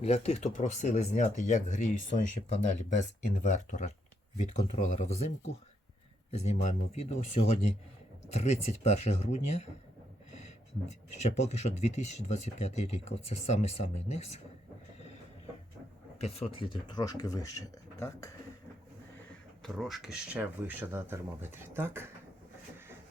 Для тих, хто просили зняти, як гріють сонячні панелі без інвертора від контролера взимку, знімаємо відео. Сьогодні 31 грудня, ще поки що 2025 рік. Оце самий-самий низ. 500 літрів, трошки вище. Так. Трошки ще вище на термометрі. Так.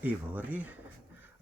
І вгорі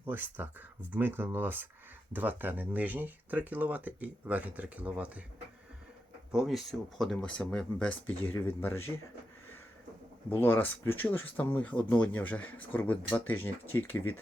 ось так. Вмикнено у нас два тени нижній 3 кВт і верхній 3 кВт. Повністю обходимося ми без підігрів від мережі. Було раз включили щось там ми одного дня вже, скоро буде два тижні, тільки від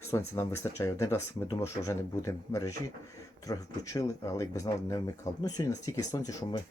сонця нам вистачає. Один раз ми думали, що вже не буде мережі, трохи включили, але якби знали, не вмикали. Ну сьогодні настільки сонце, що ми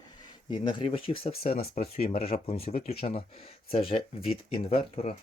і нагрівачі, все все у нас працює, мережа повністю виключена. Це вже від інвертора.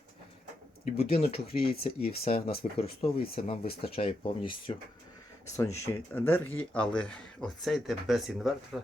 І будиночок гріється, і все в нас використовується, нам вистачає повністю сонячної енергії, але оце йде без інвертора.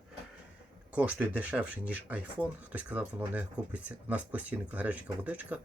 Коштує дешевше, ніж iPhone. Хтось сказав, воно не купиться. У нас постійно гарячка водичка.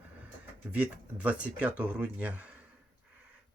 Від 25 грудня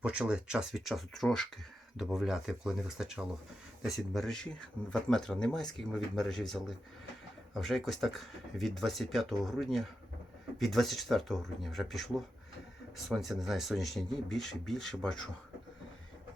почали час від часу трошки додати, коли не вистачало десь від мережі. Ватметра немає, скільки ми від мережі взяли. А вже якось так від 25 грудня, від 24 грудня вже пішло. Сонця, не знаю, сонячні дні більше, більше бачу.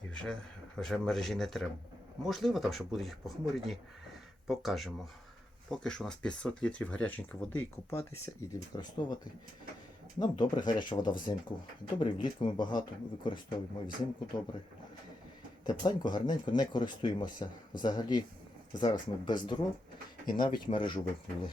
І вже, вже мережі не треба. Можливо, там ще будуть їх похмурі дні. Покажемо. Поки що у нас 500 літрів гаряченької води і купатися, і використовувати. Нам добре гаряча вода взимку. Добре, влітку ми багато використовуємо і взимку добре. Тепленько, гарненько не користуємося. Взагалі, зараз ми без дров і навіть мережу вимкнули.